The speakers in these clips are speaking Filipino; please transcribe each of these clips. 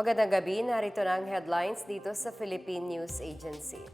Magandang gabi, narito na ang headlines dito sa Philippine News Agency.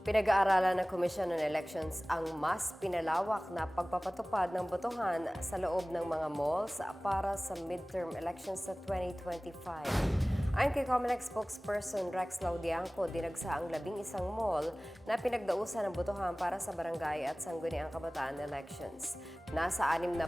Pinag-aaralan ng Commission on Elections ang mas pinalawak na pagpapatupad ng botohan sa loob ng mga malls para sa midterm elections sa 2025. Ayon kay Comelec spokesperson Rex Laudianco, dinagsa ang labing isang mall na pinagdausan ng botohan para sa barangay at sangguniang kabataan elections. Nasa 60,000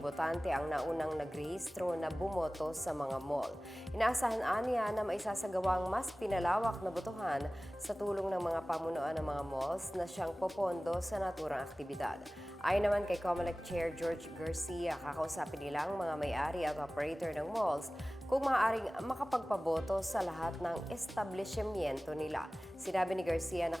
botante ang naunang nagrehistro na bumoto sa mga mall. Inaasahan aniya na maisasagawang mas pinalawak na botohan sa tulong ng mga pamunuan ng mga malls na siyang popondo sa naturang aktibidad. Ayon naman kay Comelec Chair George Garcia, kakausapin nilang mga may-ari at operator ng malls kung maaaring makapagpaboto sa lahat ng establishmento nila. Sinabi ni Garcia na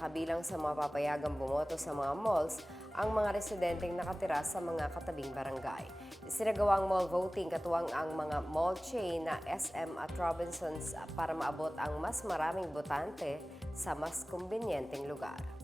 kabilang sa mga papayagang bumoto sa mga malls ang mga residenteng nakatira sa mga katabing barangay. Sinagawang mall voting katuwang ang mga mall chain na SM at Robinsons para maabot ang mas maraming botante sa mas kumbinyenteng lugar.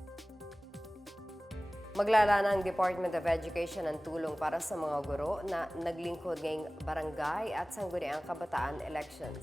Maglala ng Department of Education ng tulong para sa mga guro na naglingkod ngayong barangay at sangguniang kabataan elections.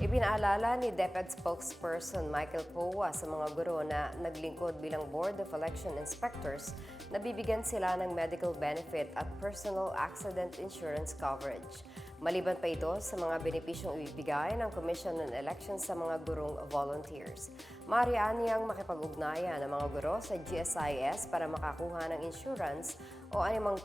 Ipinaalala ni DepEd spokesperson Michael Powa sa mga guro na naglingkod bilang Board of Election Inspectors na bibigyan sila ng medical benefit at personal accident insurance coverage. Maliban pa ito sa mga benepisyong ibibigay ng Commission on Elections sa mga gurong volunteers. Mariaan niyang makipag-ugnayan ng mga guro sa GSIS para makakuha ng insurance o anumang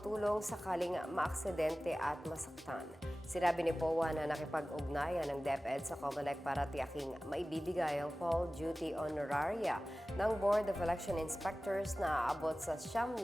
tulong sakaling maaksidente at masaktan. Sinabi ni POA na nakipag-ugnayan ng DepEd sa COMELEC para tiyaking maibibigay ang Paul Duty Honoraria ng Board of Election Inspectors na aabot sa 9,000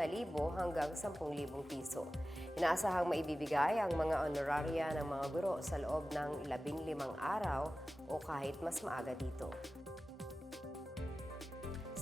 hanggang 10,000 piso. Inaasahang maibibigay ang mga honoraria ng mga guro sa loob ng 15 araw o kahit mas maaga dito.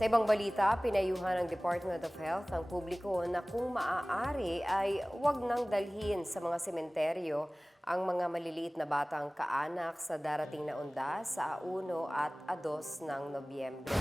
Sa ibang balita, pinayuhan ng Department of Health ang publiko na kung maaari ay huwag nang dalhin sa mga sementeryo ang mga maliliit na batang kaanak sa darating na undas sa 1 at 2 ng Nobyembre.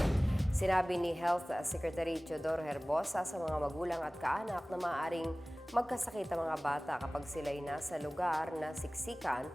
Sinabi ni Health Secretary Teodoro Herbosa sa mga magulang at kaanak na maaaring magkasakit ang mga bata kapag sila'y nasa lugar na siksikan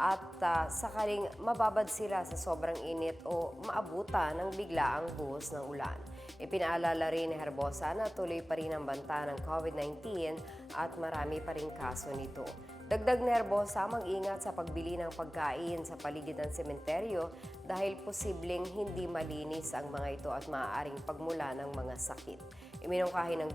at ah, sakaling mababad sila sa sobrang init o maabutan ng biglaang buhos ng ulan. Ipinaalala rin ni Herbosa na tuloy pa rin ang banta ng COVID-19 at marami pa rin kaso nito. Dagdag ni Herbosa mag-ingat sa pagbili ng pagkain sa paligid ng sementeryo dahil posibleng hindi malinis ang mga ito at maaaring pagmula ng mga sakit. Iminungkahi ng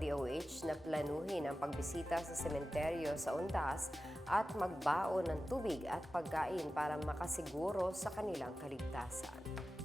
DOH na planuhin ang pagbisita sa sementeryo sa undas at magbaon ng tubig at pagkain para makasiguro sa kanilang kaligtasan.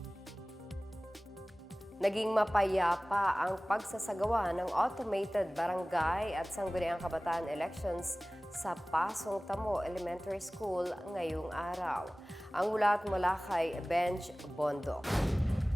Naging mapayapa ang pagsasagawa ng automated barangay at sangguniang kabataan elections sa Pasong Tamo Elementary School ngayong araw. Ang ulat mula kay Benj Bondok.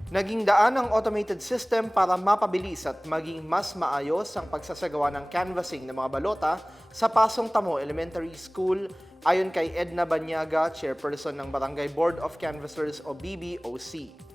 Naging daan ang automated system para mapabilis at maging mas maayos ang pagsasagawa ng canvassing ng mga balota sa Pasong Tamo Elementary School ayon kay Edna Banyaga, chairperson ng Barangay Board of Canvassers o BBOC.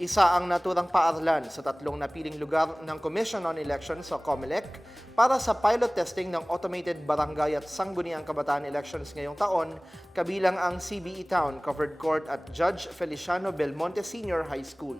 Isa ang naturang paaralan sa tatlong napiling lugar ng Commission on Elections o COMELEC para sa pilot testing ng automated barangay at sangguniang kabataan elections ngayong taon, kabilang ang CBE Town, Covered Court at Judge Feliciano Belmonte Senior High School.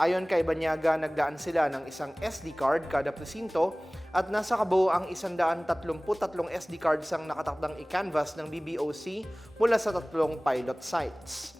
Ayon kay Banyaga, nagdaan sila ng isang SD card kada presinto at nasa kabuo ang 133 SD cards ang nakatakdang i-canvas ng BBOC mula sa tatlong pilot sites.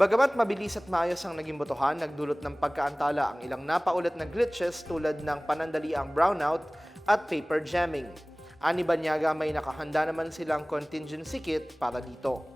Bagamat mabilis at maayos ang naging botohan, nagdulot ng pagkaantala ang ilang napaulat na glitches tulad ng panandaliang brownout at paper jamming. Ani Banyaga may nakahanda naman silang contingency kit para dito.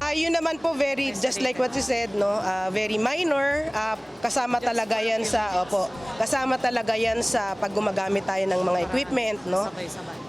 Ah, yun naman po very just like what you said no, ah, very minor. Ah, kasama talaga 'yan sa opo. Kasama talaga 'yan sa pag gumagamit tayo ng mga equipment no.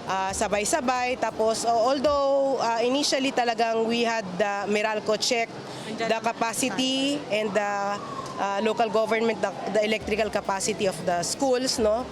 Ah, sabay-sabay tapos oh, although ah, initially talagang we had the Meralco check the capacity and the ah, local government the, the electrical capacity of the schools no.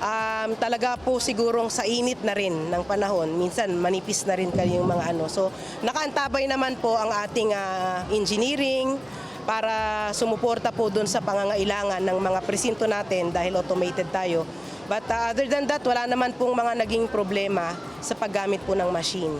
Um, talaga po sigurong sa init na rin ng panahon. Minsan manipis na rin kayo yung mga ano. So nakaantabay naman po ang ating ah, engineering para sumuporta po doon sa pangangailangan ng mga presinto natin dahil automated tayo. But ah, other than that, wala naman pong mga naging problema sa paggamit po ng machine.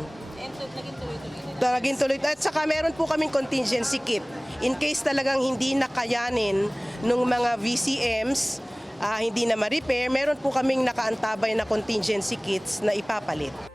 Naging tuloy. At saka meron po kaming contingency kit. in case talagang hindi nakayanin ng mga VCMs, ah, hindi na ma-repair, meron po kaming nakaantabay na contingency kits na ipapalit.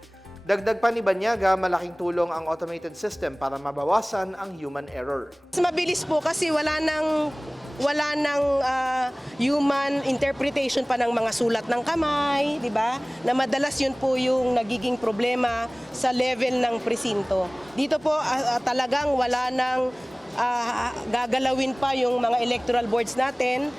Dagdag pa ni Banyaga, malaking tulong ang automated system para mabawasan ang human error. Mas mabilis po kasi wala nang wala nang ah, human interpretation pa ng mga sulat ng kamay, di ba? Na madalas yun po yung nagiging problema sa level ng presinto. Dito po ah, talagang wala nang ah, gagalawin pa yung mga electoral boards natin.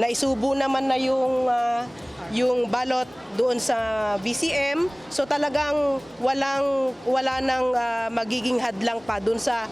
Naisubo naman na yung ah, yung balot doon sa VCM. So talagang walang wala nang ah, magiging hadlang pa doon sa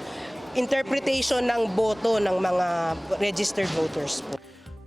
interpretation ng boto ng mga registered voters po.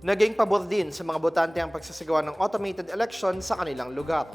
Naging pabor din sa mga botante ang pagsasagawa ng automated election sa kanilang lugar.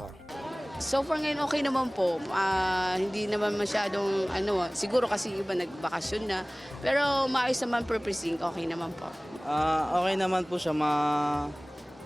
So far ngayon okay naman po. Ah, hindi naman masyadong ano, siguro kasi iba nagbakasyon na. Pero maayos naman per precinct, okay naman po. Ah, okay naman po siya, ma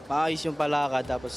maayos yung palakad tapos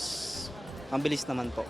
ang bilis naman po.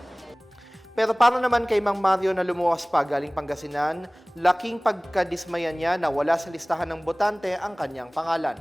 Pero para naman kay Mang Mario na lumuwas pa galing Pangasinan, laking pagkadismaya niya na wala sa listahan ng botante ang kanyang pangalan.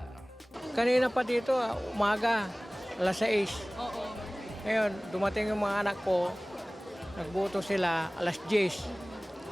Kanina pa dito, ah, umaga, alas 6. Oo. Ngayon, dumating yung mga anak ko, nagboto sila alas 10.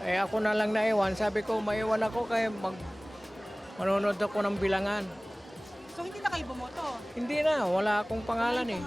Eh ako na lang naiwan, sabi ko, maiwan ako kaya mag manonood ako ng bilangan. So hindi na kayo bumoto? Hindi na, wala akong pangalan eh.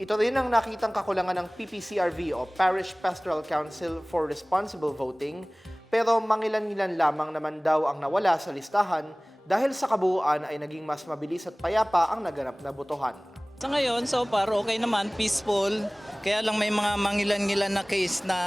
Ito rin ang nakitang kakulangan ng PPCRV o Parish Pastoral Council for Responsible Voting, pero mangilan-ngilan lamang naman daw ang nawala sa listahan dahil sa kabuuan ay naging mas mabilis at payapa ang naganap na botohan. Sa ngayon, so far, okay naman, peaceful. Kaya lang may mga mangilan-ngilan na case na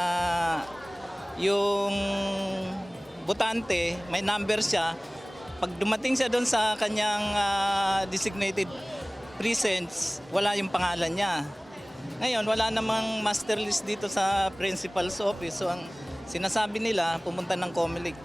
yung butante, may number siya. Pag dumating siya doon sa kanyang ah, designated presence, wala yung pangalan niya. Ngayon, wala namang master list dito sa principal's office. So, ang sinasabi nila, pumunta ng COMELEC.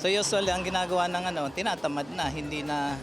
So, usually, ang ginagawa ng ano, tinatamad na, hindi na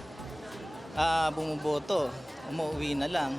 ah, bumuboto. Umuwi na lang.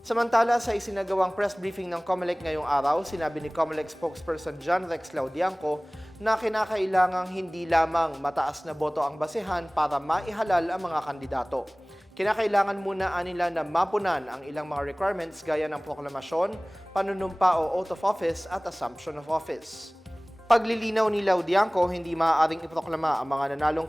Samantala, sa isinagawang press briefing ng COMELEC ngayong araw, sinabi ni COMELEC spokesperson John Rex Laudianco na kinakailangang hindi lamang mataas na boto ang basehan para maihalal ang mga kandidato. Kinakailangan muna anila na mapunan ang ilang mga requirements gaya ng proklamasyon, panunumpa o oath of office at assumption of office. Paglilinaw ni Laudianco, hindi maaaring iproklama ang mga nanalong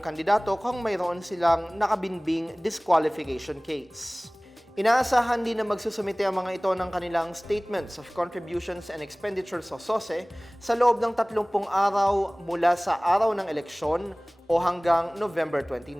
kandidato kung mayroon silang nakabinbing disqualification case. Inaasahan din na magsusumite ang mga ito ng kanilang Statements of Contributions and Expenditures o SOSE sa loob ng 30 araw mula sa araw ng eleksyon o hanggang November 29.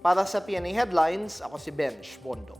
Para sa PNA Headlines, ako si Benj Bondo.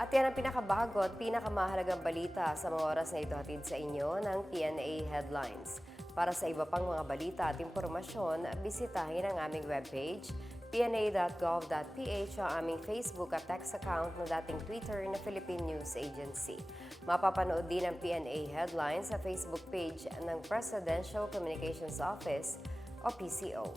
At yan ang pinakabago at pinakamahalagang balita sa mga oras na ito hatid sa inyo ng PNA Headlines. Para sa iba pang mga balita at impormasyon, bisitahin ang aming webpage pna.gov.ph ang aming Facebook at text account ng dating Twitter na Philippine News Agency. Mapapanood din ang PNA Headlines sa Facebook page ng Presidential Communications Office o PCO.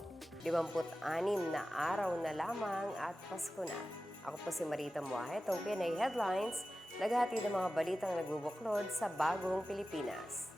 56 na araw na lamang at Pasko na. Ako po si Marita Muahe, itong PNA Headlines, naghahatid ng mga balitang nagbubuklod sa bagong Pilipinas.